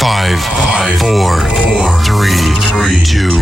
Five, five, four, four, three, three, two,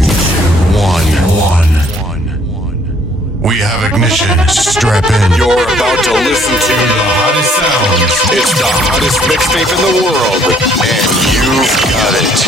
one, one. We have ignition. Strap in. You're about to listen to the hottest sounds. It's the hottest mixtape in the world, and you've got it.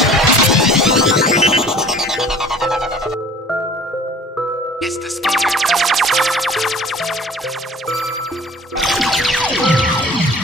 It's the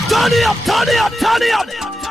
Turn it up, turn it up, turn it up.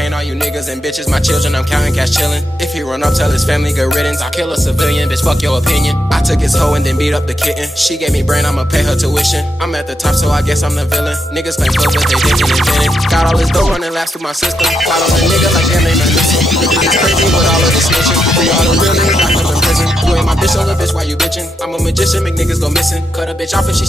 Erica all you niggas and bitches, my children, I'm counting cash chillin'. If he run up, tell his family good riddance. I'll kill a civilian, bitch, fuck your opinion. I took his hoe and then beat up the kitten. She gave me brain, I'ma pay her tuition. I'm at the top, so I guess I'm the villain. Niggas claim clothes, but they didn't invent it. Got all this dough running laps through my system. Cloud on a nigga like damn, ain't nothing missing. It's crazy with all of this snitching. Free all the real niggas up in prison. You ain't my bitch, other bitch, why you bitching? I'm a magician, make niggas go missing. Cut a bitch off and she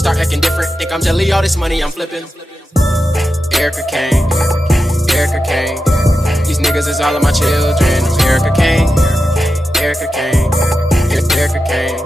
start acting different. Think I'm jelly, all this money I'm flipping. Erica Kane, Erica Kane. These niggas is all of my children. I'm Erica Kane, Erica Kane, E- Erica Kane.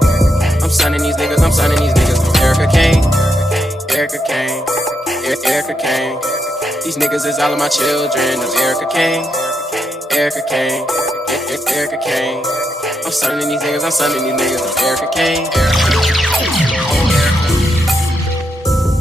I'm sunning these niggas, I'm sunning these niggas. I'm Erica Kane, Erica Kane, E- Erica Kane. These niggas is all of my children. I'm Erica Kane, Erica Kane, E- E- Erica Kane. I'm sunning these niggas, I'm sunning these niggas. I'm Erica Kane. Oh.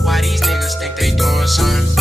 Why these niggas think they doing something?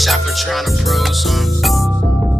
Shot for trying to prove something.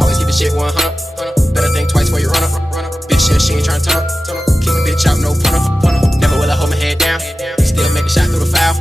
Always keep the shit 100. uh, Better think twice before you run up. Run up. Bitch shit, she ain't trying to turn up. Up. Kick a bitch out, no punter. punter. Never will I hold my head down. Still make a shot through the foul.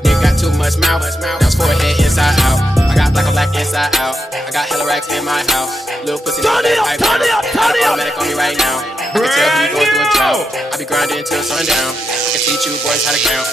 Nigga got too much mouth. It's forehead inside out. I got black on black inside out. I got hella racks in my house. Little pussy Turn it up, turn it up, Got turn a it up. automatic on me right now. I can tell you going through a drought. I be grinding until sundown. I can teach you boys how to count.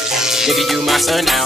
Nigga, you my son now.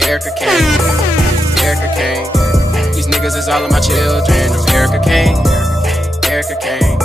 Erica Kane, Erica Kane. These niggas is all of my children. I'm Erica Kane, Erica Kane,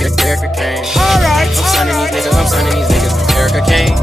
Erica Kane. Alright. I'm sunning these niggas, I'm sunning these niggas. I'm Erica Kane,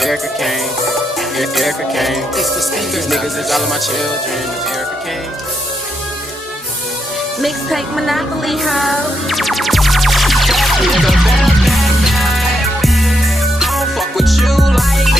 Erica Kane, Erica Kane. These niggas is all of my children. I'm Erica Kane. Mixtape Monopoly Ho. Nigga, better back back. I don't fuck with you like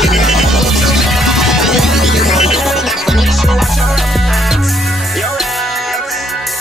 that. Your.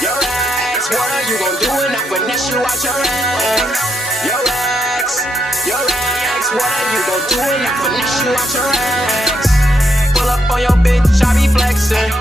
Your. What are you gon' do it, not finesse you out your ass? Your ass, your ass. What are you gon' do it, not finesse you out your ass? Pull up on your bitch, I be flexing.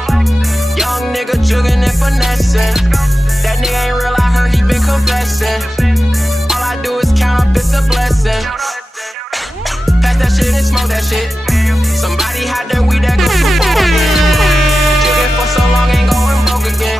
Young nigga jugging and finessing. That nigga ain't real, I heard he been confessing. All I do is count up, it's a blessing. Pass that shit and smoke that shit. Somebody had that weed that goes for again.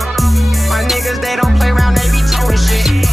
My niggas, they don't play around, they be toting shit.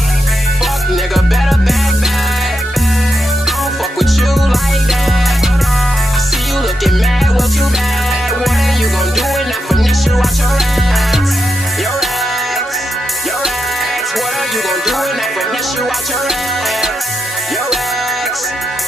Fuck nigga, better back back. I don't fuck with you like that. I see you looking mad, what you mad? What are you gon' do it? Not finesse you out your ass. Your ass, your ass. What are you gon' do it? Not finesse you out your ass. Your ass,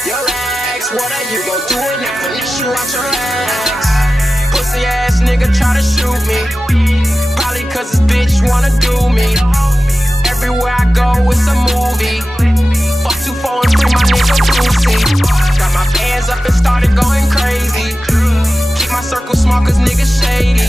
your ass. What are you gon' do it? Not finesse you out your ass. Pussy ass nigga try to shoot me. Cause this bitch wanna do me. Everywhere I go, it's a movie. Fuck two, four, and three, my nigga Lucy. Got my bands up and started going crazy. Keep my circle small cause niggas shady.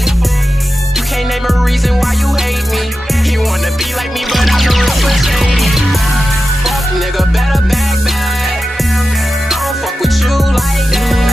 You can't name a reason why you hate me. You wanna be like me, but I'm the real Shady. Fuck nigga, better back back. I don't fuck with you like that.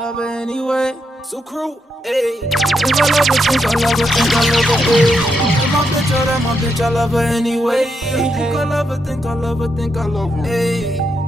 Love her anyway. So crew. Hey. Think I love her, think I love her, think I love her. If my bitch, oh, that my bitch, I love her anyway. Think I love her, think I love her, think I love her. Hey.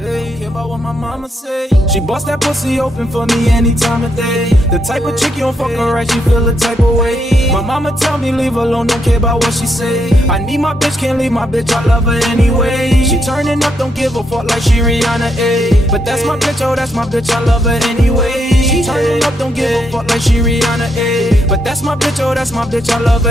Hey, care about what my mama say. She bust that pussy open for me any time of day. The type of chick you don't fuck her right, she feel the type of way. My mama tell me leave alone, don't care about what she say. I need my bitch, can't leave my bitch, I love her anyway. She turning up, don't give a fuck like she Rihanna, A. But that's my bitch, oh that's my bitch, I love her anyway. She turning up, don't give a fuck like she Rihanna, A. But that's my bitch, oh that's my bitch, I love her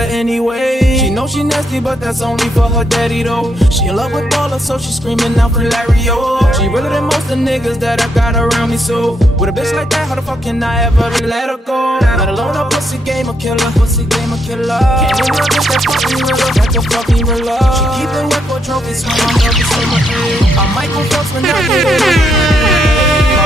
anyway. She know she nasty, but that's only for her daddy though. She in love with baller, so she screaming out for Larry, oh. She realer than most of the niggas that I got around me. So with a bitch like that, how the fuck can I ever let her go? Let alone a pussy game a killer, pussy game a killer. Can't do nothing that fucking real, that can fucking real love. She keep it wet for trophies, so I'm my head. I might go fuck when I get.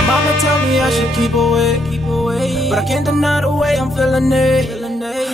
Mama tell me I should keep away, keep away. But I can't deny the way I'm feeling it.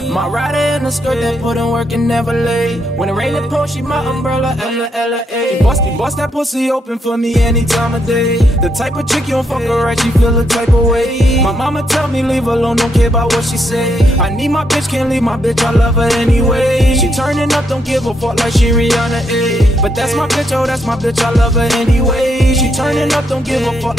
My rider in a skirt that put in work and never late. When it rain, it pour, she my umbrella, Ella, Ella, A. She bust, she bust that pussy open for me any time of day. The type of chick you don't fuck her right, she feel the type of way. My mama tell me leave alone, don't care about what she say. I need my bitch, can't leave my bitch, I love her anyway. She turning up, don't give a fuck like she Rihanna, A. But that's my bitch, oh, that's my bitch, I love her anyway. She turning up, don't give a fuck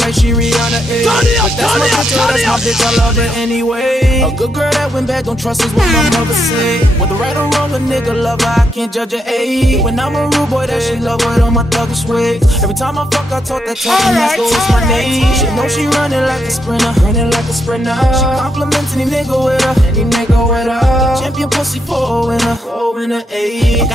like she Rihanna, A. But that's my bitch, oh, that's my bitch, I love her anyway. A good girl that went bad, don't trust is what my mother say. Whether right or wrong, a nigga love her, I can't judge her age. When I'm a rude boy, that she love it on my thuggish ways. Every time I fuck, I talk that talk, and that's what's my name. She know she running like a sprinter, running like a sprinter. She compliments any nigga with her, any nigga with her. Champion pussy for a winner, for a winner, ayy. I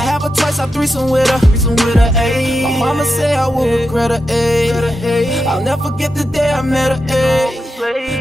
have her twice, I threesome with her, threesome with her, ayy. My mama say I will regret her, ayy. I'll never forget the day I met her, ayy.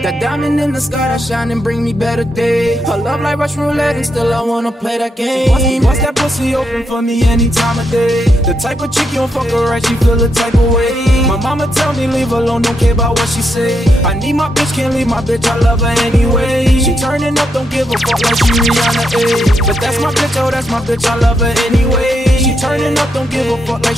That diamond in the sky that shine and bring me better days. Her love like Russian roulette and still I wanna play that game. Bust that pussy open for me any time of day. The type of chick you don't fuck her right, she feel the type of way. My mama tell me leave alone, don't care about what she say. I need my bitch, can't leave my bitch, I love her anyway. She turning up, don't give a fuck like she Rihanna, A. But that's my bitch, oh that's my bitch, I love her anyway. She turning up, don't give a fuck like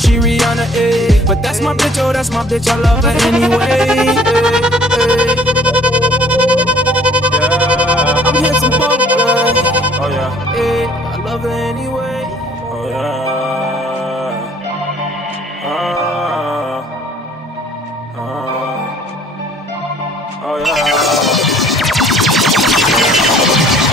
she Rihanna, A. But that's my bitch, oh that's my bitch, I love her anyway. Yeah, I'm here some both, Oh yeah. Hey, I love her anyway.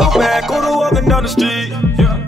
Oh, so bad, go to walking down the street.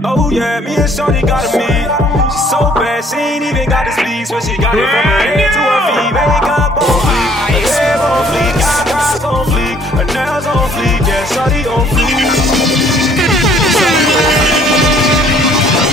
Oh yeah, me and Shorty got to meet. She's so bad, she ain't even got the speed, so she got it from her head to her feet. Makeup on fleek, her hair on fleek, eyebrows on fleek, her nails on fleek, yeah, Shorty on fleek.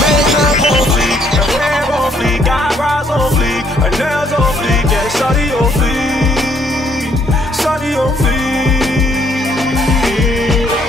Makeup on fleek, her hair on fleek, eyebrows on fleek, her nails on fleek, yeah, Shorty on fleek, Shorty on fleek.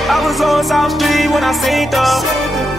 I was on South Street when I seen the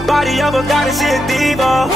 Body of a goddess, she a diva.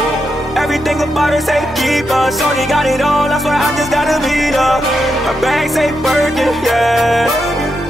Everything about her say keep her. Shorty got it all, that's why I just gotta meet her. Her bag say Birkin, yeah.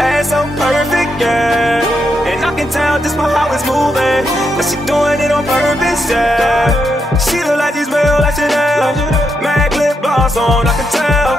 Ass so perfect, yeah. And I can tell just by how it's moving that she doing it on purpose, yeah. She look like she's real like Chanel. Mag lip gloss on, I can tell.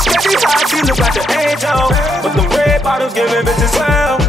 Sketchy how she look like an angel, but the red bottoms giving bitches well.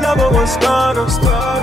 I swear she the number one stunner.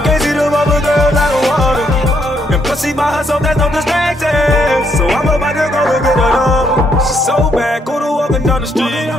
Can't see the other girls I don't want her. And plus she by herself, there's no distraction. So I'm about to go and get her. She's so bad, go to walking down the street.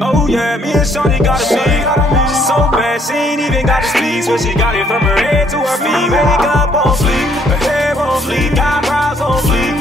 Oh yeah, me and Shawty got a meet. She's so bad, she ain't even got the sleeves, but she got it from her head to her feet. Makeup on fleek, her hair on fleek, eyebrows on fleek,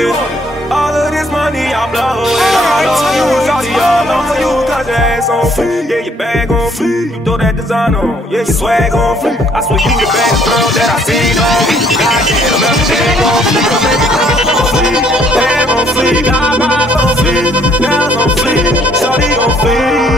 it. All of this money, I blow it. All on you, shawty, all on you, cause your ass on fleek. Yeah, your bag on fleek. You throw that design on. Yeah, your swag on fleek. I swear you the baddest girl that I seen week. Goddamn, everything on fleek. I make it up on fleek. Hair on fleek, eyebrows on fleek. Nails on fleek. Shawty on fleek.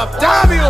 Up. Damn you.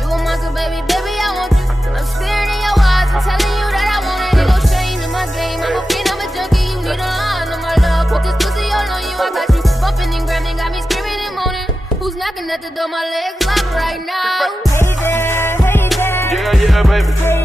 You a monster, baby, baby, I want you. I'm staring in your eyes and telling you that I want it. Ain't no shame in my game. I'm a fiend, I'm a junkie. You need a line on my love. Put this pussy all on you. I got you bumping and grinding, got me screaming and moaning. Who's knocking at the door? My legs locked right now. Hey there, hey there. Yeah, yeah, baby. Hey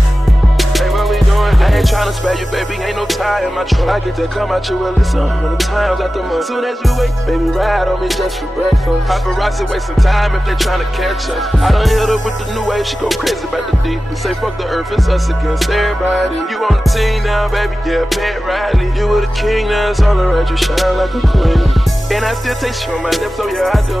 In my trunk. I get to come out you at least a hundred times out the month. Soon as you wake, baby, ride on me just for breakfast. Paparazzi wasting time if they tryna catch us. I done hit her with the new wave, she go crazy about the deep. We say fuck the earth, it's us against everybody. You on the team now, baby, yeah, Pat Riley. You were the king, now it's all around you, shine like a queen. And I still taste you on my lips, oh yeah, I do.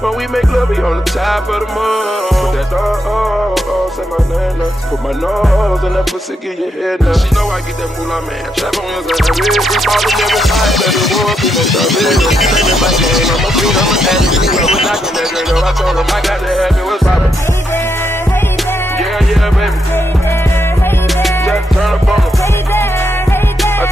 When we make love, we on the top of the moon. Put that oh, oh, oh, say my name now. Put my nose in that pussy, get your head now. She know I get that moolah, man. Trap on I real. We ball in every side, let it war, be no trouble. Name in my game, I'm a queen, I'm a addict. You know, we're knocking that girl, though. I told him I got to have it, what's poppin'? Hey there, hey there. Yeah, yeah, baby. Hey there, hey there. Just turn up on them. Hey there, hey there. I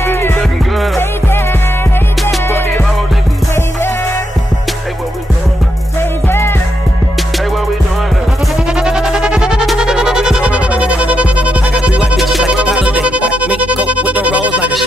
see you looking good.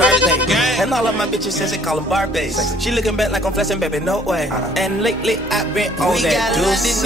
Rolls like a shark day. And all of my bitches since they call them Barbies. She looking back like I'm flexing, baby, no way. And lately I've been on that juice.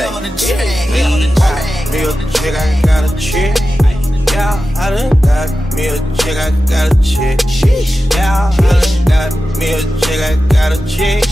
Me a chick, I got a chick. Yeah, I done got me a chick, I got a chick. Yeah, I done got me a chick, I got a chick.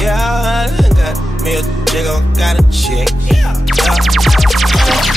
Yeah, I done got me a chick, I got a chick. Yeah.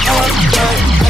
I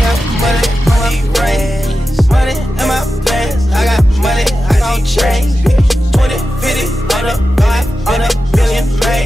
got money, money, raise. Money in my pants. I got money, Gon' change. 20, 50, 100, 500 million, man.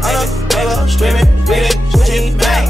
On a paper, streaming, reading, switching back.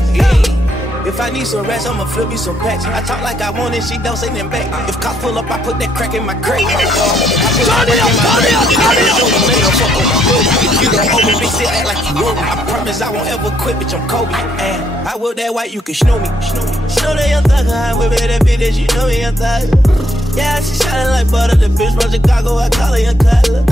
If I need some rest, I'ma flip me some packs. I talk like I want it, she don't say them back. If cops pull up, I put that crack in my crate. Uh, I put that work in my crate. Show them they don't fuck on my. If you don't owe me, bitch, still act like you me. I promise I won't ever quit, bitch, I'm Kobe. And I whip that white, you can snow me. Snow that young thugger, I whip it, that bitch, you know me, young thugger. Yeah, she shining like butter. The bitch from Chicago, I call her young Cutler.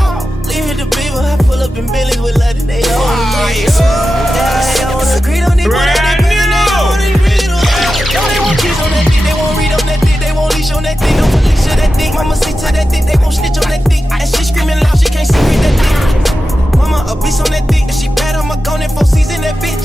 Leave it to people, I pull up in Billy's with London, they own me. Yeah, I don't agree on it, but I depend on it, I wanna read on. Don't they want cheese on that dick, they won't read on that dick, they won't leash on that dick, don't police to that dick. Mama see to that dick, they won't snitch on that dick. And she screaming loud, she can't see me that dick. Mama a beast on that dick, and she bad, I'ma go in four season that bitch.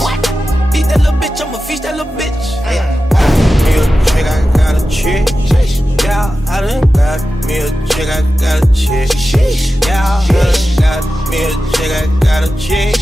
Eat that little bitch, I'ma feast that little bitch. Mm. Me a chick, I got a chick. Yeah, I done got me a chick, I got a chick. Yeah, I done got me a chick, I got a chick.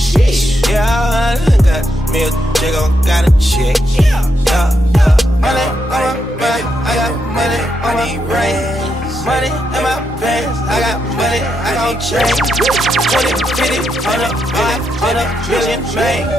Yeah, I done got me a chick, I got a chick. Yeah, yeah. Money on my back, I got money on my brain. Money in my pants, I got money, I gon' change. 20, 50, 100, 500 million, man.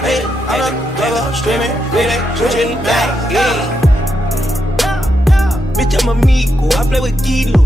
Hey, I'm a double streaming, really switching back. Yeah. Bitch, I'm amigo, I play with Kilo.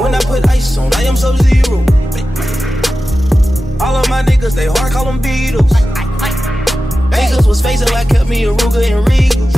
When I put ice on, I am sub zero. All of my niggas, they hard, call them Beatles. Niggas was facing like kept me a Ruger and Regal.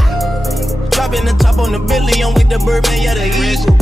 Dropping the top on the Billy, I'm with the Birdman, yeah, the Eagle.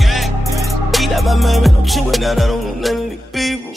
Eat out my man, I'm chewing out, I don't know none of these people.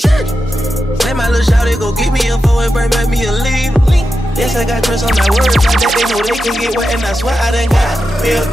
Let my little shawty go get me a phone and bring me a lead. Yes, I got trust on my words, like that they know they can get wet, and I swear I done got me a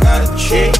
got a check.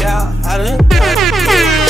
Yeah, I done got a check, got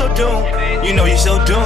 so doomed. You know you're so doomed.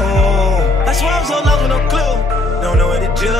That's why I'm so lost with no clue. Don't know what to do. Over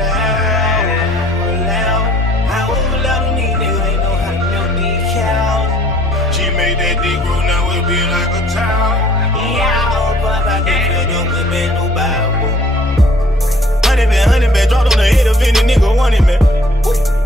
loud, over loud. How over loud on these niggas know how to milk these. She made that dick grow, now it be like a town. Yeah, but I can feel them me, no Bible. Honey man, honey man, dropped on the head of any nigga wanted man.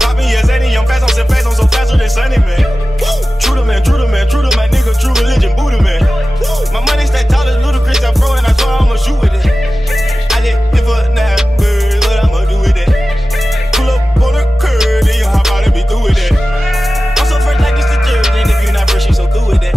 Poppin' yes, any young fast, I'm so fast, I'm so faster than Sunny man. True to man, true to man, true to my nigga, true religion, Buddha man. My money stack tall as Ludacris, I'm throwing, I saw I'ma shoot with it. I just live up now, bird, what I'ma do with it? Pull up on the curb, then you hop out and be through with it. I'm so fresh like this detergent, if you not fresh, you so through with it.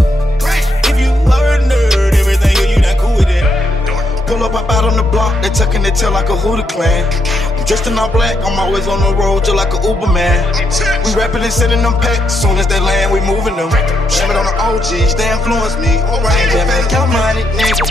If you are a nerd, everything you not cool with it. Pull up, pop out on the block, they tucking their tail like a Hooter clan. I'm dressed in all black, I'm always on the road just like a Uber man. We rapping and sending them packs, soon as they land, we moving them. Shame it on the OGs, they influence me. Alright, just make your money, nigga.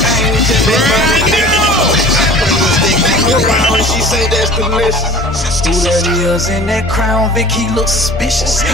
I ain't just make money, nigga. Around when she say that's delicious. Who that is in that crown, Vic, he look suspicious.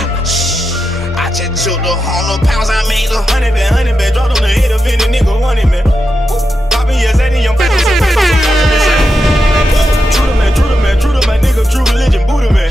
I just took the hundred pounds I made a Honey man, honey man, dropped on the head of any nigga wanted man. Poppin' yes, any young fat, nigga, true religion, Buddha man.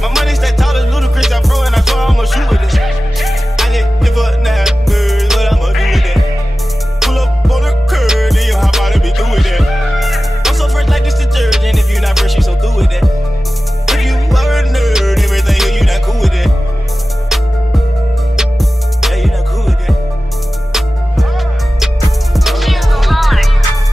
My money stack tall as Ludacris, I'm throwing, I saw I'ma shoot with it.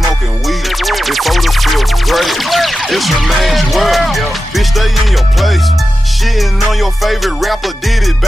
Smoking weed before the feels great. It's a man's world, bitch. Stay in your place. Shitting on your favorite rapper, did it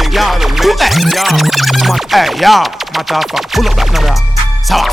it got a mention. Y'all, hey, y'all, motherfucker, pull up that number. Sawa.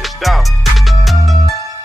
It's down.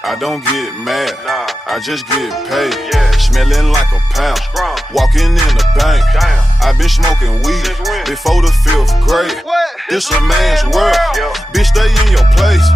I don't get mad, nah. I just get paid. Yeah. Smelling like a pound, Strong. walking in the bank. Damn. I've been smoking weed before the fifth grade. What? This a man's world, Yo. bitch. Stay in your place.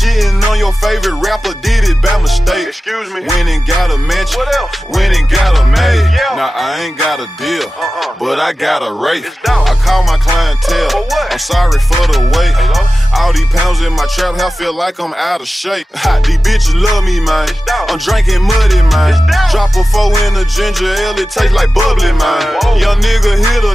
Shitting on your favorite rapper, did it by mistake. Excuse me. Went and got a mention. What else? Went and got a made. Yeah. Now I ain't got a deal, uh-uh. but I got a rate. I call my clientele. For what? I'm sorry for the wait. Hello? All these pounds in my trap, I feel like I'm out of shape. Ha, these bitches love me, man. I'm drinking muddy, man. Drop a four in a ginger ale, it tastes like bubbly, man. Whoa. Young nigga hit a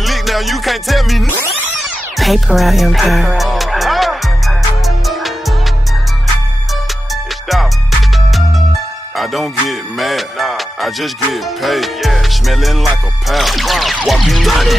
leak, now you can't tell me. n- Paper out empire. It's I don't get mad. I just get paid. Smelling like a pound, walking in the bank.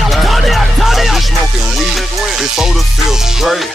I've been smoking weed before the fifth grade.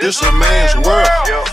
This a man's world,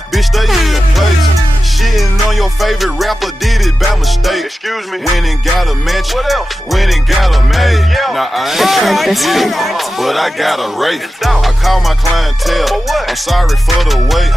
bitch. Stay in your place. Shitting on your favorite rapper, did it by mistake. Excuse me. Went and got a mention. What else? Went and got a made. Now I ain't got a deal, but I got a rate. I call my clientele. I'm sorry for the wait.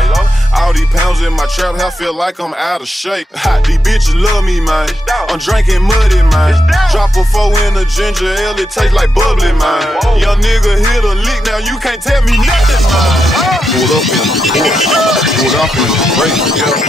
All these pounds in my trap, I feel like I'm out of shape. Ha, these bitches love me, man. I'm drinking muddy, man. Drop a four in a ginger ale, it tastes like bubbly, man. Young nigga hit a leak, now you can't tell me nothing, man. Pulled up in the Porsche, pulled off in the Wraith,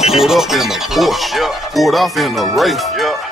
pulled up in the Porsche, pulled off in the Wraith,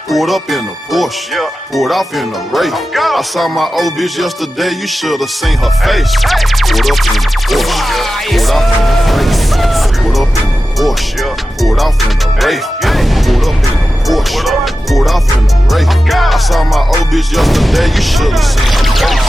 pulled up in the Porsche, pulled off in the Wraith. I saw my old bitch yesterday, you should have seen her face. Pulled up in the Porsche, pulled off in the Wraith, pulled up in the Porsche, pulled off in the Wraith, pulled up in the Porsche, pulled off in the Wraith. I saw my old bitch yesterday, you should have seen her face.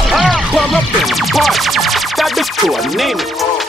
Pull up in the party. That bitch to a Nina.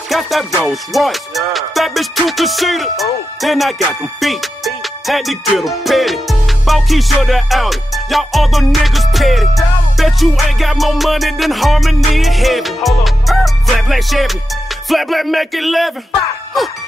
Got that Rolls Royce. That bitch too conceited. Then I got them feet. Had to get them petty. Bought Keisha the Audi. Y'all other niggas petty. Bet you ain't got more money than Harmony in heaven. Flat black Chevy. Flat black Mac 11.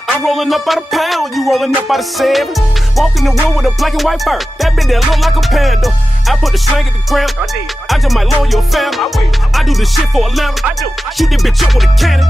I'm rolling up by the pound, you rolling up by the seven. Walk in the room with a black and white fur. That bitch that look like a panda. I put the slang at the ground. I just might loan your family. I do this shit for a lamb. I do. Shoot that bitch up with a cannon.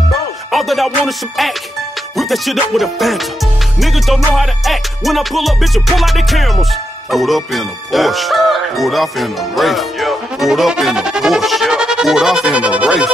All that I want is some act. Whip that shit up with a phantom. Niggas don't know how to act. When I pull up, bitch, you pull out the cameras. Pulled up in a Porsche, pulled off in a Wraith, pulled up in a Porsche, pulled off in a Wraith,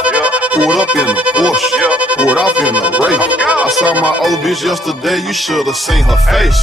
pulled up in a Porsche, pulled off in a Wraith. I saw my old bitch yesterday, you should've seen her face.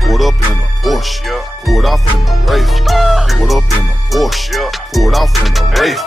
Pulled up in a Porsche, pulled off in a Wraith. Pulled up in a Porsche, pulled off in a Wraith.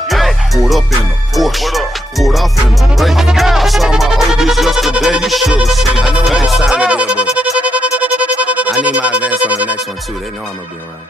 Pulled up in a Porsche, pulled off in a Wraith. I saw my old bitch yesterday, you should've seen I know her what you face. signed to do, but I need my advance on the next one too. They know I'm gonna be around.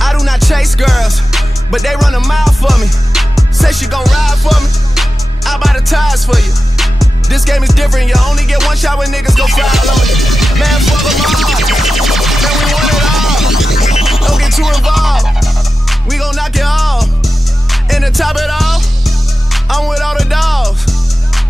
I do not chase girls, but they run a mile for me. Say she gon' ride for me. I buy the tires for you. This game is different. You only get one shot when niggas go foul on you. Man, fuck 'em all. Man, we want it all. Don't get too involved. We gon' knock it off. And to top it off, I'm with all the dogs.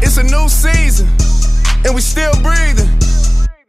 It's a new season, and we still breathing.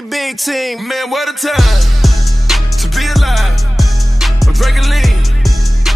really big team. Man, what a time to be alive. I'm drinking lean.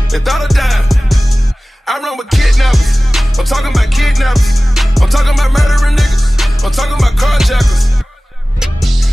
They thought I'd die. I run with kidnappers. I'm talking about kidnappers. I'm talking about murdering niggas. I'm talking about carjackers.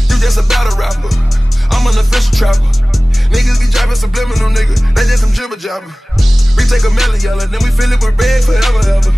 You just a battle rapper. I'm an official trapper. Niggas be driving subliminal nigga. They just some jibber jabber. We take a melon yellow, then we fill it with red forever, ever.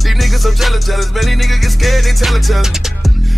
These niggas so jealous, jealous. Man, these niggas get scared, they tell it, tell it.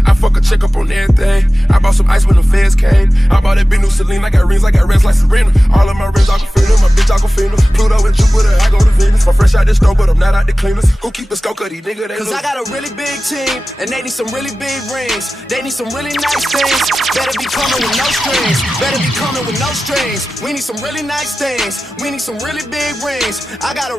I fuck a check up on everything. I bought some ice when the feds came. I bought that big new Celine. I got rings, I got rings like Serena. All of my rings, Aquafina. My bitch, Aquafina. Pluto and Jupiter, I go to Venus. I'm fresh out the stove, but I'm not out the cleaners. Who keep a skull these nigga? They Cause lose. I got a really big team, and they need some really big rings. They need some really nice things. Better be coming with no strings. Better be coming with no strings. We need some really nice things. We need some really big rings. I got a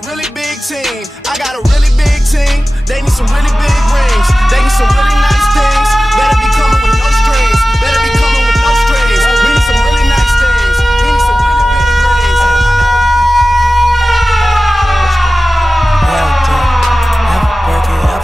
really big team. I got a really big team. They need some really big rings. They need some really nice things. Better be coming with no strings. Better be coming with no strings. We need some really nice things. It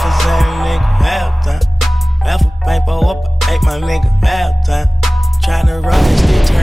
a nigga, half time. Half a paper up, ate my nigga, time. Tryna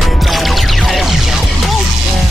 it down, half time.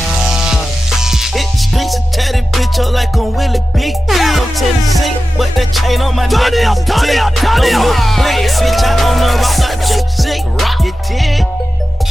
The streets tear that bitch up like on Willie B. chain on my neck is a turn it tick. up, turn it No up. look blick, bitch, I own the rock like JC. You did.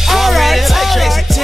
Already like Tracy T.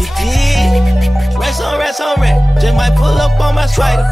You did. Rest on rest on rest. Just might pull up on my slider.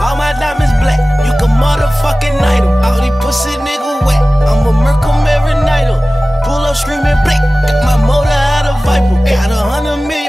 All my diamonds black. You can motherfucking night 'em. All these pussy nigga wet. I'ma murk 'em every night. 'em. Pull up screaming black. Got my motor out of Viper. Got a hundred million flat. Like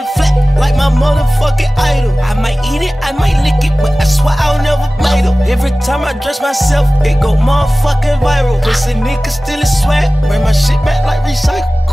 my motherfucking idol. I might eat it, I might lick it, but I swear I'll never bite it. Every time I dress myself, it go motherfucking viral. Pussy nigga still is swag. Bring my shit back like recycles.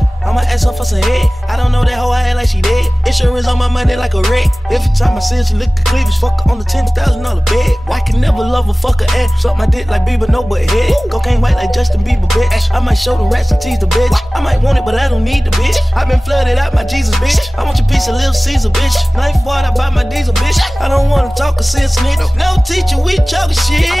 I'ma ask her for some head. I don't know that hoe I had like she dead. Insurance on my money like a wreck. Every time I see her, she look at cleavage. Fuck her on the ten thousand dollar bed. I can never love a fucker ass. Suck my dick like Bieber, no but head. Cocaine white like Justin Bieber, bitch. I might show the rats and tease the bitch. I might want it, but I don't need the bitch. i been flooded out my Jesus, bitch. I want your piece of Little Caesar, bitch. Knife board, I buy my diesel, bitch. I don't wanna talk or see a snitch. No teacher, we talking shit. I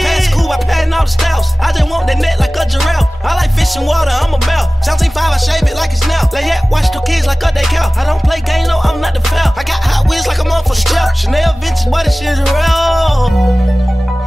passed school, I passing all the styles. I just want that net like a giraffe. I like fish and water, I'm a mouth. 17.5, I shave it like it's now. Like yeah, watch the kids like a they cow. I don't play games, no, I'm not the foul. I got hot wheels like I'm a motherfucker strap. Chanel vintage, boy, this shit real.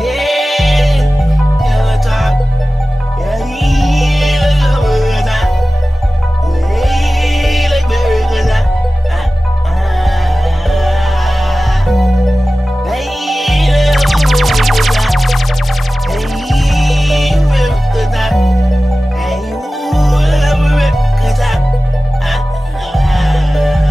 Yeah,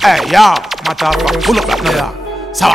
hey, yeah, motherfucker, pull up that, no, yeah. Sawa.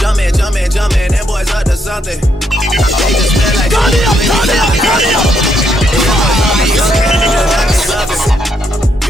Jumpin', jumpin', jumpin', them boys up to something. They just spent like two or three weeks out the country.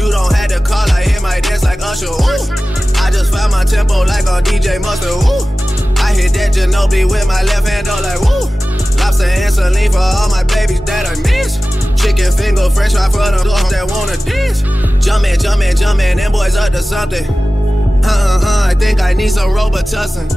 You don't have to call, I hit my dance like Usher. Ooh. I just found my tempo like on DJ Mustard. Ooh. I hit that Ginobili with my left hand, though, like woo. Lobster and saline for all my babies that I miss. Chicken finger, fresh right for them that wanna dance. Jumpin', jumpin', jumpin', them boys up to something. Uh uh uh, I think I need some Robitussin.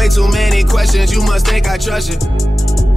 Way too many questions, you must think I trust you.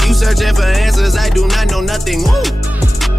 You searching for answers, I do not know nothing. Woo.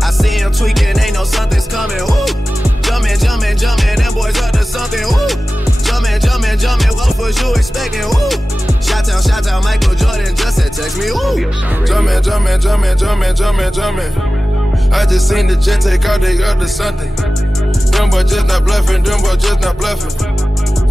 I see him tweaking, ain't no something's coming. Woo. Jumpin', jumpin', jumpin', them boys up to something. Woo. Jumpin', jumpin', jumpin', what was you expecting? Woo. Shout out, shout out, Michael Jordan just said text me. Woo. Jumpin', jumpin', jumpin', jumpin', jumpin', jumpin'. I just seen the jet take out, they up to something. Them boys just not bluffing, them boys just not bluffing.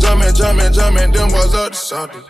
Jumpin', jumpin', jumpin', them boys up to something.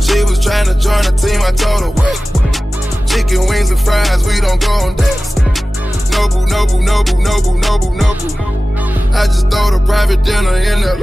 She was trying to join the team, I told her wait. Chicken wings and fries, we don't go on dates. Noble, noble, noble, noble, noble, noble. I just throw the private dinner in the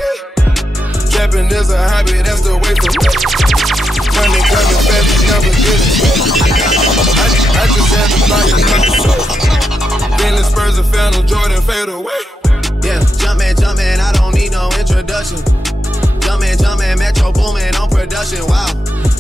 Trapping is a hobby, that's the way for me. Money coming you never get it. I, I just had to buy another. Then the Spurs and Phantom Jordan fade away. Yeah, jumpin', jumpin', I don't need no introduction. Jumpin', jumpin', Metro boomin' on production, wow.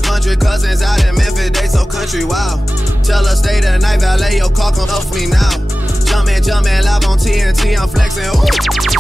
Hundred cousins out in Memphis, they so country, wow. Tell us stay the night, valet your car, come off me now. Jumpin', jumpin', live on TNT, I'm flexin', ooh.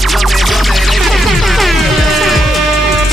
Jumpin', jumpin', they gon' put my.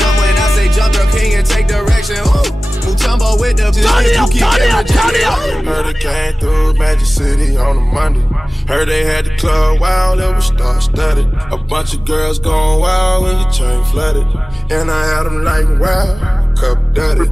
Jump when I say jump, girl, king and take direction, ooh. Mutombo with the Turn it you keep turn it getting up, turn it rejected. Heard it came through Magic City on a Monday. Heard they had the club wild, it was star studded. A bunch of girls going wild when your chain flooded. And I had them like wow, cup dirty.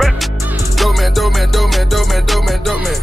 Dope man, dope man, dope man, dope man, dope man, dope man.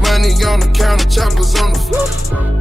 Money on the counter, choppers on the floor.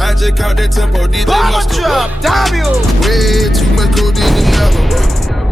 I just caught that tempo, DJ Bomber must drop, W. Way too much codeine in never.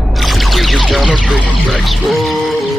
We just count up big racks, whoa.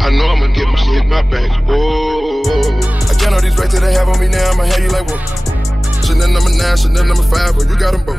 I know I'ma get my shit in my back, whoa. I count all these racks that they have on me now, I'ma have you like, whoa. Chanel number nine, Chanel number five, but you got them both.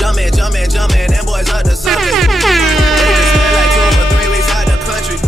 Jumpin', jumpin', jumpin', them boys up to something. They just spent like two or three weeks out the country.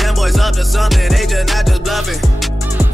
Them boys up to something, they just not just bluffing.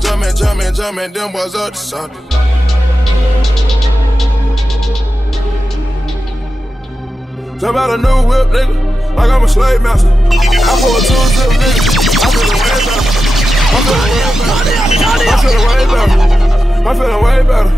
Jumpin', jumpin', jumpin', them boys up to something. Jump out a new whip, nigga, like I'm a slave master. I pull a two zip, nigga. I feel way better. I'm feeling way better. I'm feeling way better.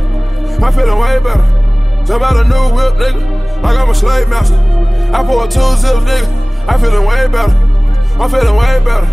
I'm feeling way better. Jump out a new whip, nigga, like I'm a slave master. I pull a two zip, nigga. I'm feeling way better. I'm feeling way better.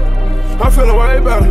I'm feeling way better.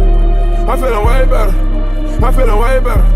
I'm feeling way better. I'm feeling way better.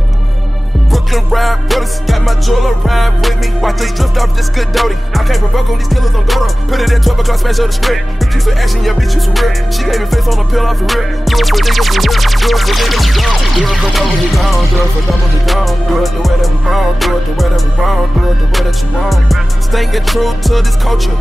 Brooklyn rap brothers, got my jeweler ride with me. Watch this drift off this good doty. I can't provoke on these killers on Godo. Put it at 12 o'clock, smash up the script. Bitch, you some action, yeah, bitch, you some real. She gave me face on the pill off the real. Do it for niggas for real. Do it for niggas for gone. Do it for double, he gone. Do it for double, he gone. Do it the way that we born. Do it the way that we born. Do it the way that you want. Staying true to this culture.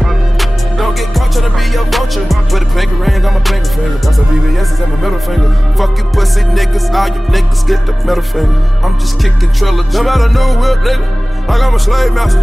Don't get caught trying to be a vulture. Put a pinky ring on my pinky finger. Got some BBS's in my middle finger. Fuck you pussy niggas, all you niggas get the middle finger. I'm just kicking trilogy. Out a new whip, nigga. Like I'm a slave master.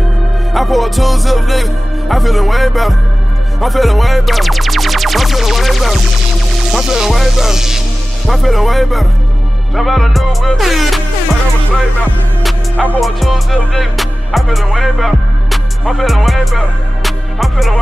I pull a two zip, nigga. I'm feeling way better. I'm feeling way better. I'm feeling way better. I'm feeling way better. I'm feeling way better. Out a new whip, like I'm a slave now. I pour two zip nigga, I feelin' way better. I'm feelin' way better. I'm feelin'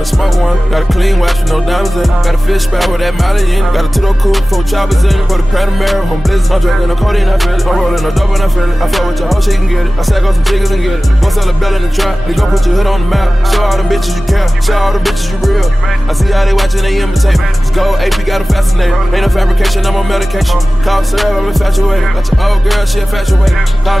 tryna smoke one. Got a clean watch with no diamonds in. Got a fish spout with that mileage in. Got a two-door coupe, four choppers in. Put a Panamera on blizzard. I'm drinking a codeine, I feel it. I'm rolling a dope and I feel it. I fuck with your hoe, she can get it. I sack on some chickens and get it. Go sell a bell in the trap. We gon' put your hood on the map. Show all them bitches you care. Show all them bitches you real. I see how they watching, they imitate me. Let's go, AP got them fascinated. Ain't no fabrication, I'm on medication. Call syrup, I'm infatuated. Got your old girl, she infatuated. Call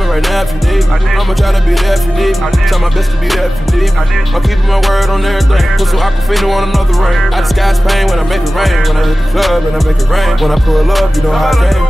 me right now if you need me. I'ma try to be there if you need me. Try my best to be there if you need me. I'm keeping my word on everything. Put some aquafina on another ring. I disguise pain when I make it rain. When I hit the club and I make it rain. When I pull up, you know how I came.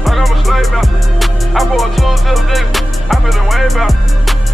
Like I'm a slave now. I pour two zip nigga, I feelin' way better.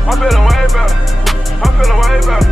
I'm feelin' way better. I'm feelin' way better.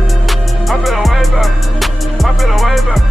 I'm feelin' way better. I'm feelin' way better.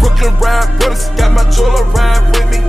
Brooklyn ride with got my jeweler ride with me.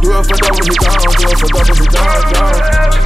Do it for double, he gone. Do it for double, he gone, gone.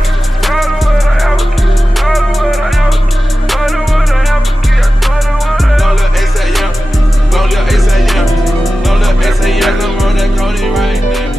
Let Ace say yeah. Come on, that codeine right now.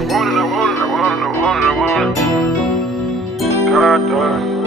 I want it, I want it, I want it, I want it, I want it. God damn.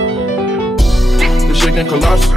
The chicken colossal.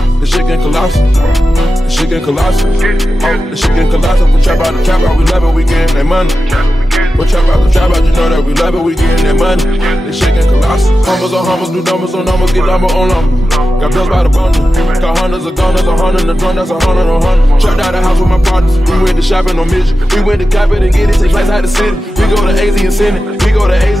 The chicken colossal. The chicken colossal. Oh, the chicken colossal. We trap out the trap out, we love it, we getting that money. We trap out the trap out, you know that we love it, we getting that money. The chicken colossal. Humbles on humbles, new numbers on numbers, get number on number. Got bills by the bundle. Got hundreds of gunners, a hundred the drum, that's a hundred on hundred. Trapped out the house with my partners. We went to shopping on midget. We went to Capit and get it, take flights out the city. Go to AZ and send it. We go to AZ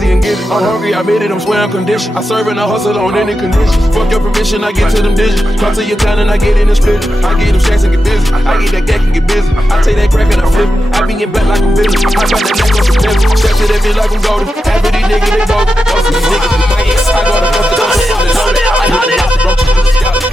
and get it. I'm hungry, I made it, I'm swearing condition. I serve and I hustle on any condition. Fuck your permission, I get to them digits. Come to your town and I get in the split. I get them shacks and get busy. I get that gack and get busy. I take that crack and I flip it. I be in back like a villain. I got that neck on some pimp. Step to that bitch like I'm golden. Half of these niggas, they. Most of these niggas, they. I go to fuck the I the the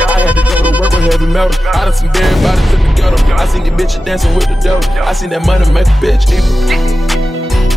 had to go to work with heavy metal. I done seen everybody the ghetto. I seen the bitches dancing with the devil. I seen that money make a bitch evil.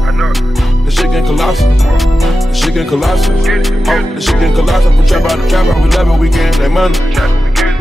The shit getting colossal. The shit getting colossal. Oh, the shit getting colossal. We trap out the trap out, we love it, we getting that money.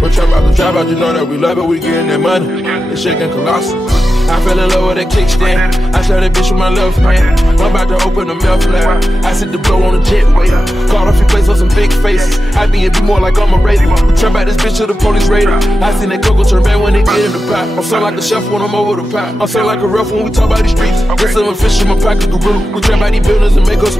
We trap out the trap out, you know that we love it, we getting that money. The shit getting colossal. I fell in love with that kickstand. I shot that bitch with my left hand. I'm about to open the mouth flap. I sit the blow on the jetway. Caught off your place on some big faces. I be and be more like I'm a raider. Trap out this bitch to the police raider. I seen that cocoa turn back when they get in the pot. I'm sound like a chef when I'm over the pot. I'm sound like a rough when we talk about these streets. Get some fish in my pocket, guru. We trap out these buildings and make us a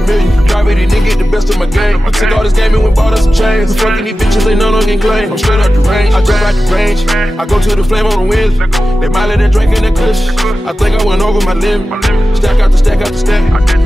million. Drive it, nigga, the best of my game. I took all this game and went bought us some chains. Fucking these bitches, ain't none on can claim. I'm straight out the range. I jump out the range. I go to the flame on the winds. They might let drink in the kush. I think I went over my limit. Stack out the stack out the stack.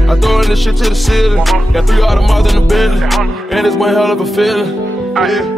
I throw in the shit to the ceiling. Got three Audemars in the Bentley. And it's one hell of a feeling. Yeah.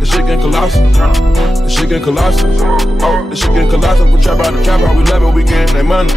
The shit getting colossal. The shit getting colossal. The shit getting colossal. We trap out the trap out, we love it, we getting that money.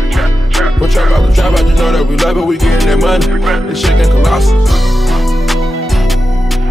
We trap out the trap out, you know that we love it, we getting that money. The shit getting colossal.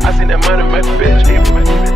I seen that money make a bitch evil.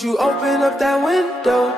Don't you open up that window.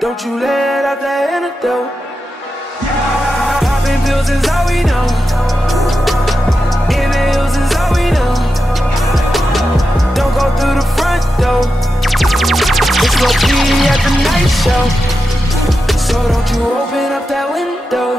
Don't you let out that antidote. Popping pills is all we know. Inhales is all we know. Don't go through the front door. It's gonna be at the night show. So don't you open up that window.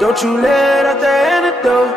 Don't you let out that antidote.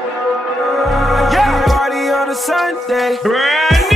Yeah, party on a Sunday. Brand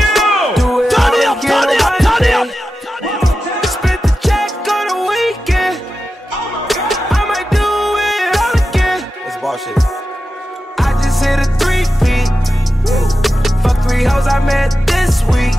I met this week.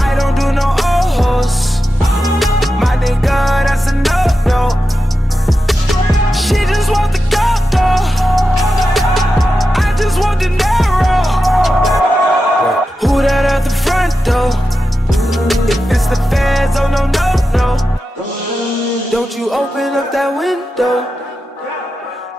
I don't do no old hoes. My nigga, that's a no no. She just want the gold though. I just want the narrow. Who that at the front door? If it's the feds, oh no no no. Don't you open up that window.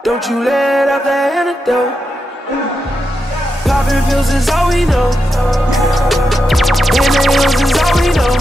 Don't you let out that antidote. Popping pills is all we know. Inhales is all we know.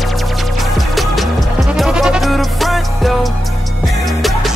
Don't go through the front door.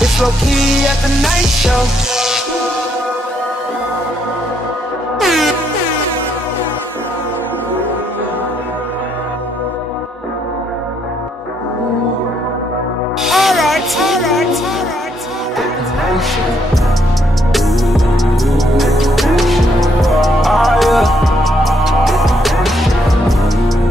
It's low key at the night show.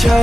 Show.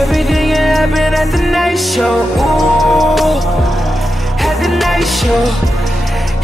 Everything can happen at the night show. Ooh, at the night show.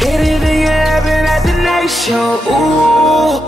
Anything can happen at the night show. Ooh,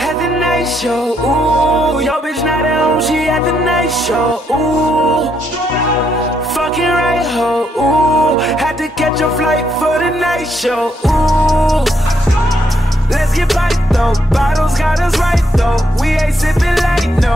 at the night show. Ooh, your bitch not at home, she at the night show. Ooh, fucking right ho. Ooh, had to catch a flight for the night show. Ooh, let's get back though. Bottles got us right though. We ain't sipping light no.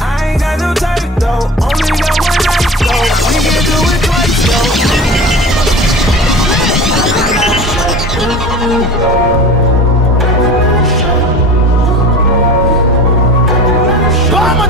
I ain't got no type though. Only got one though. We can do it twice though.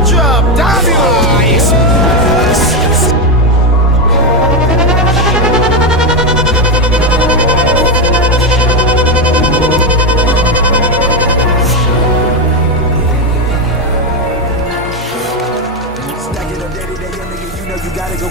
Drop,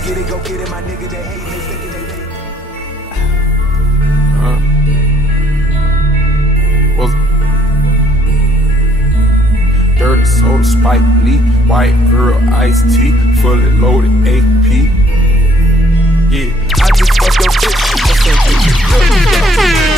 get it, go get it, my nigga, that hate me, they uh, Was dirty soda, Spike Lee, white girl, iced tea, fully loaded AP. Yeah, I just fucked your bitch.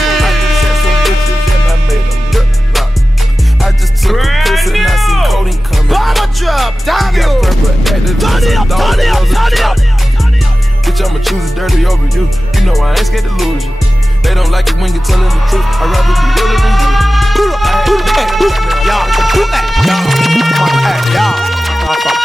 Just took a piss and I seen codeine coming. Bomber drop, damn You you. got pepper active, Turn it up, turn it up, turn it up. Bitch, I'ma choose dirty over you. You know I ain't scared to lose you. They don't like it when you're telling the truth. I'd rather be realer than you. Pull up, pull up, pull up, y'all, pull up, y'all, hey, y'all.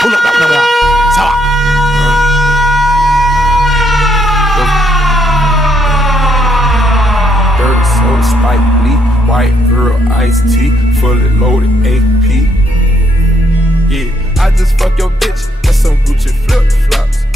Pull up, back now, Sawa. Dirty soda, Spike Lee, white girl, iced tea, fully loaded AP. Yeah, I just fuck your bitch, that's some Gucci flip flops.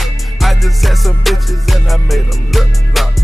I just had some bitches and I made them lip lock.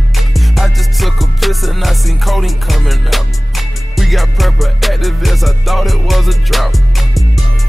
I just took a piss and I seen codeine coming out. We got purple Actavis, I thought it was a drought.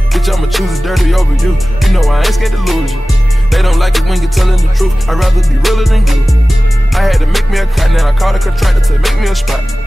Bitch, I'ma choose it dirty over you. You know I ain't scared to lose you. They don't like it when you're telling the truth. I'd rather be realer than you. I had to make me a cut, now I called a contractor to make me a spot.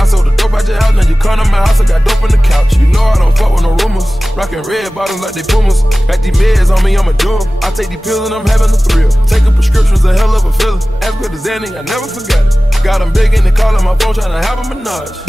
I sold the dope out your house, now you come to my house, I got dope on the couch. You know I don't fuck with no rumors. Rockin' red bottoms like they pumas. Got these meds on me, I'ma do 'em. I take these pills and I'm having a thrill. Taking prescriptions, a hell of a feeling. As good as any, I never forgot it. Got 'em big and they calling my phone, tryna have a menage.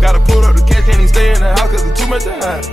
Gotta pull up the cash, can't even stay in the house cause it's too much to hide.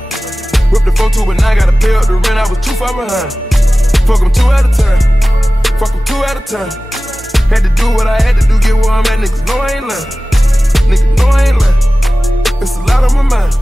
Whip the 4 but now I gotta pay up the rent, I was too far behind. Fuck 'em two at a time. Fuck 'em two at a time. Had to do what I had to do, get where I'm at. Niggas know I ain't lying. Niggas know I ain't lying. It's a lot on my mind.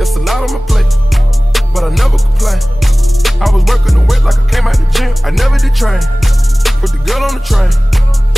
It's a lot on my plate. But I never complain. I was working the weight like I came out the gym. I never did train. Put the girl on the train.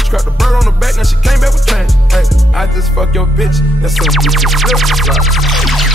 Scrap the bird on the back, now she came back with change. Hey, I just fuck your bitch. That's some bitches flip.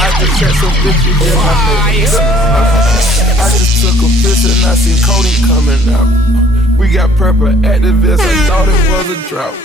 I just had some bitches in my face. I just took a piss and I seen codeine coming out. We got prepper Actavis, I thought it was a drought.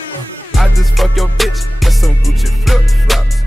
I just fuck your bitch. Some Gucci flip flops.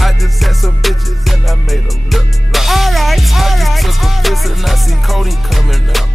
I just had some bitches and I made them look like. Alright, I just took a piss and I seen codeine coming out.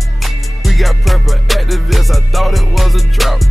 We got purple Actavis, I thought it was a drought.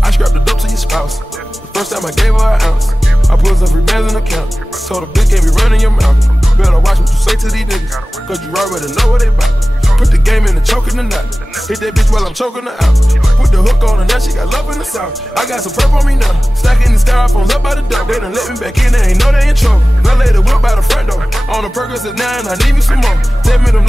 I scrapped the dope to your spouse. The first time I gave her an ounce. I put some free bands in the account. Told her bitch can't be running your mouth. Better watch what you say to these niggas. Cause you already know what they bout. Put the game in the choking the knot. Hit that bitch while I'm choking her out. Put the hook on her, now she got love in the south. I got some purple on me now. Stacking the styrofoams up by the door. They done let me back in, they ain't know they in trouble. I laid the whip by the front door. On the Percocet now and I need me some more. Tell me them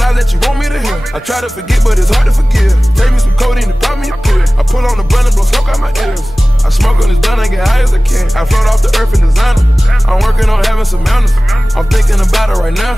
lies that you want me to hear. I try to forget, but it's hard to forgive. Take me some codeine and pop me a pill. I pull on the blunt and blow smoke out my ears. I smoke on this blunt and get high as I can. I float off the earth and designer. I'm working on having some mountains. I'm thinking about it right now.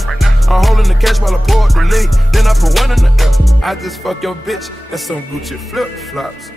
I'm holding the cash while I pour the lead. Then I put one in the air. I just fuck your bitch and some Gucci flip flops.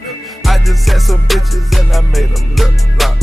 I just had some bitches and I made them look flop.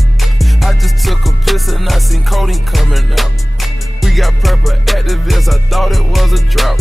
I just took a piss and I seen codeine coming out. We got purple Actavis, I thought it was a drought.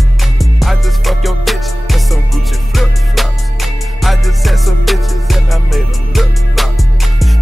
I just fuck your bitch and some Gucci flip flops. I just had some bitches and I made them look flop.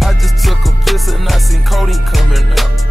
I just took a piss and I seen codeine coming out.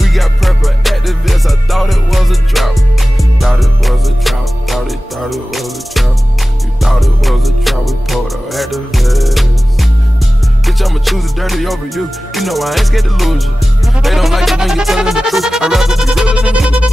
We got purple Actavis, I thought it was a drought. Thought it was a drought, thought it, thought it was a drought. You thought it was a drought, we pulled up Actavis. Bitch, I'ma choose the dirty over you. You know I ain't scared to lose you. They don't like it when you telling the truth. I'd rather be realer than you.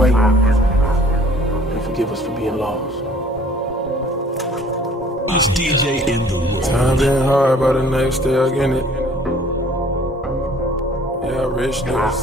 Way, then forgive us for being lost. This DJ in the world. Time been hard, but the next still getting it. Yeah, rich niggas.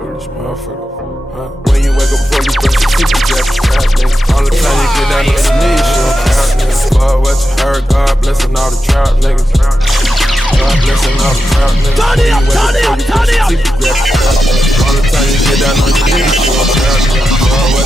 Rich motherfucker. Huh? When you wake up before you brush your teeth, you grab trap, nigga. All the time you get down on your knees, you don't count, nigga. Fuck what you heard, God blessing all the trap niggas. Turn it up, turn it up, turn it up. You. All the time you get on your you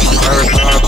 you heard, God.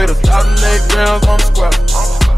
God a thousand eight grams on the square.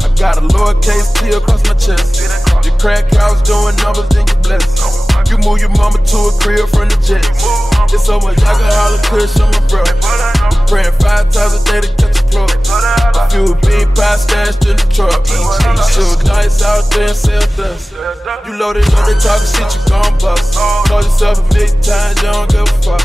I got a lowercase T across my chest. Your crack house doing numbers, then you bless. You move your mama to a crib from the jets. It's so much alcohol and kush on my. We praying five times a day to plug. A few bean pie stashed in the truck. Shoot dice out there and sell dust. You loaded up, they talking shit, you gon' bust. Told yourself a million times, you don't give a fuck.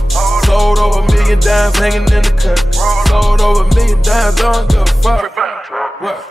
Sold over a million dimes hanging in the cut. Sold over a million dimes, don't give a fuck.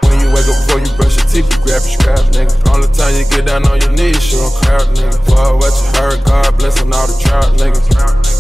When you wake up before you brush your teeth, you grab your scrap, nigga. All the time you get down on your knees, you don't crowd, nigga. Fuck what you heard, God blessing all the trout, niggas.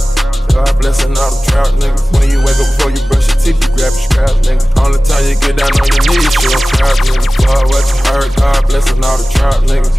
God blessing all the trout, niggas. When you wake up before you brush your teeth, you grab your scrap, nigga. The time you get down on your knees, you don't crowd, nigga. Fuck what you heard, God blessing all the trout, niggas.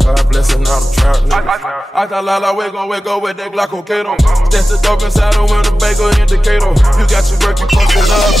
God blessing all the trout, niggas. I thought Lala, we gon' wake up with that Glockocato. That's the dope inside of when the bagel indicator. You got your work, you posted up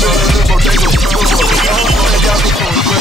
bodega. Back going up while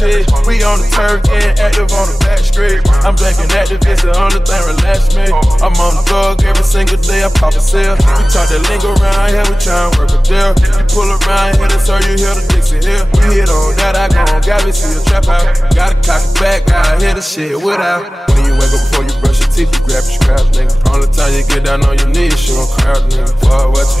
We on the turf, getting active on the back street. I'm drinking active, it's the only thing relax me. I'm on the drug every single day, I pop a cell. We talk that lingo around here, we try and work a deal. You pull around here, that's all you hear the Dixie Hill. We hit on that, I go on, got me see a trap out. Gotta cock it back, I hit the shit without. When you wake up before you brush your teeth, you grab your scrap, nigga. All the time you get down on your knees, you don't crowd, nigga. Fuck what you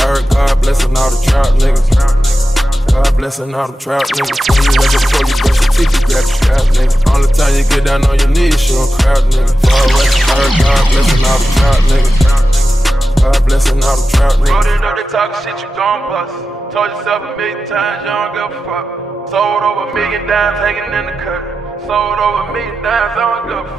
heard, God blessing all the trout, niggas. God blessing all the trout, niggas. When you wake up before you brush your teeth, you grab your scrap, nigga. All the time you get down on your knees, you don't crowd, nigga. Fuck what you heard, God blessing all the trout, niggas. God blessing all the trout, niggas. Loaded up, they talking shit, you gon' bust. Told yourself a million times, you don't give a fuck. Sold over a million dimes hanging in the cut. Sold over a million dimes, I don't give a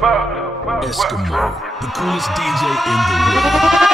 fuck. Eskimo, the coolest DJ in the world.